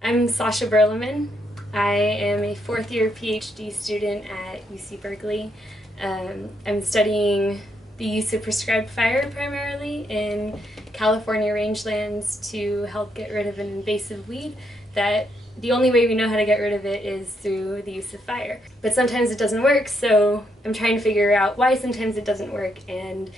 I'm Sasha Berleman. I am a fourth year PhD student at UC Berkeley. Um, I'm studying the use of prescribed fire primarily in California rangelands to help get rid of an invasive weed that the only way we know how to get rid of it is through the use of fire. But sometimes it doesn't work, so I'm trying to figure out why sometimes it doesn't work and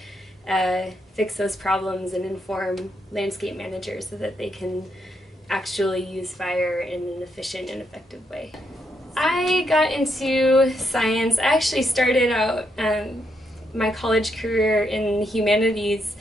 uh, fix those problems and inform landscape managers so that they can actually use fire in an efficient and effective way. I got into science. I actually started out um, my college career in humanities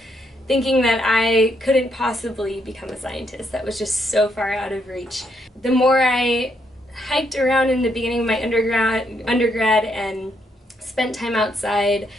thinking that I couldn't possibly become a scientist. That was just so far out of reach. The more I hiked around in the beginning of my undergrad, undergrad and spent time outside,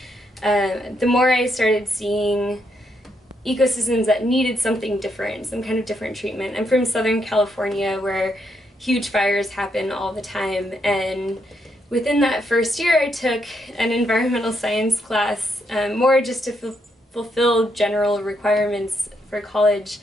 uh, the more I started seeing ecosystems that needed something different, some kind of different treatment. I'm from Southern California where huge fires happen all the time and within that first year I took an environmental science class um, more just to fulfill general requirements for college.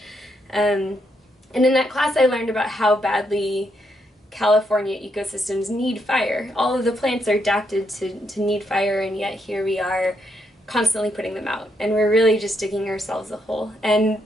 Um, and in that class I learned about how badly California ecosystems need fire. All of the plants are adapted to, to need fire and yet here we are constantly putting them out and we're really just digging ourselves a hole. And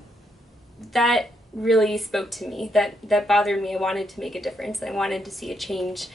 that really spoke to me. That that bothered me. I wanted to make a difference. I wanted to see a change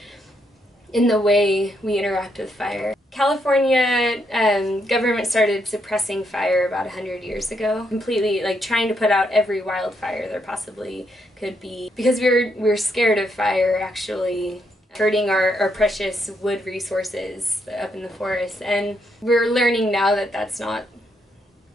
in the way we interact with fire. California um, government started suppressing fire about 100 years ago completely like trying to put out every wildfire there possibly could be. Because we were, we were scared of fire actually hurting our, our precious wood resources up in the forest. And we're learning now that that's not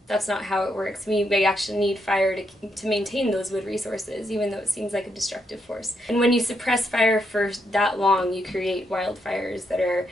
that's not how it works. We, we actually need fire to, to maintain those wood resources, even though it seems like a destructive force. And when you suppress fire for that long, you create wildfires that are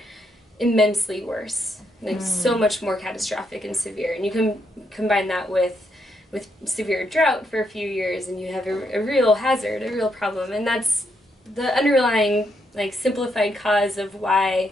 immensely worse, like mm. so much more catastrophic and severe. And you can combine that with with severe drought for a few years, and you have a, a real hazard, a real problem. And that's the underlying like simplified cause of why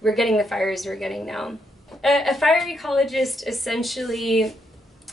we're getting the fires we're getting now. A, a fire ecologist essentially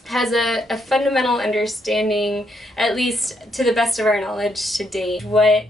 has a, a fundamental understanding, at least to the best of our knowledge to date, what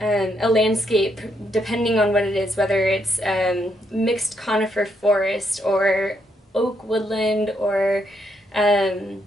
um, a landscape, depending on what it is, whether it's um, mixed conifer forest or oak woodland or um,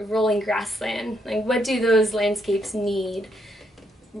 rolling grassland, like what do those landscapes need?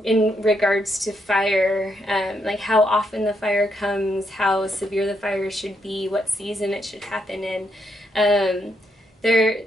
In regards to fire, um, like how often the fire comes, how severe the fire should be, what season it should happen in. Um, there,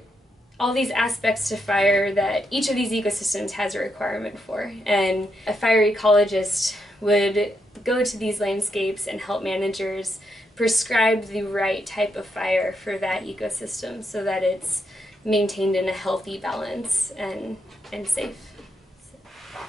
all these aspects to fire that each of these ecosystems has a requirement for, and a fire ecologist would go to these landscapes and help managers prescribe the right type of fire for that ecosystem so that it's maintained in a healthy balance and, and safe.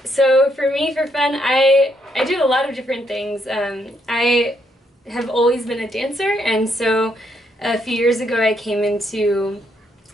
So for me, for fun, I I do a lot of different things. Um, I have always been a dancer, and so a few years ago I came into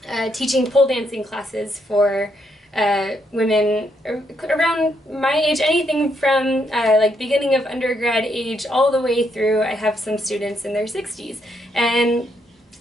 uh, teaching pole dancing classes for uh, women around my age, anything from uh, like beginning of undergrad age all the way through. I have some students in their 60s, and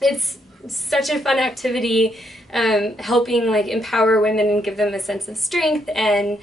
it's such a fun activity, um, helping like empower women and give them a sense of strength and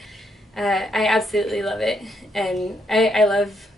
uh, I absolutely love it, and I, I love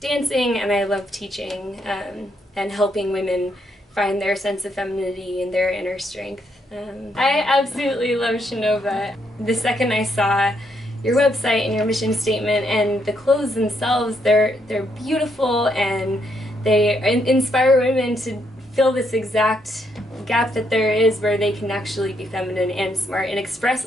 dancing and I love teaching um, and helping women find their sense of femininity and their inner strength. Um, I absolutely love Shenova. The second I saw your website and your mission statement and the clothes themselves, they're they're beautiful and they inspire women to fill this exact gap that there is where they can actually be feminine and smart and express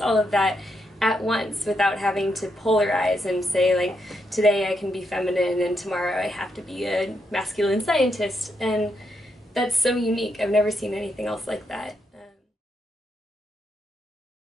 all of that at once without having to polarize and say like today I can be feminine and tomorrow I have to be a masculine scientist and that's so unique. I've never seen anything else like that.